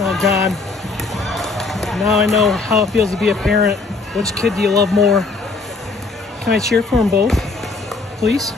Oh God. Now I know how it feels to be a parent. Which kid do you love more? Can I cheer for them both? Please?